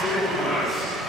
Seja mais.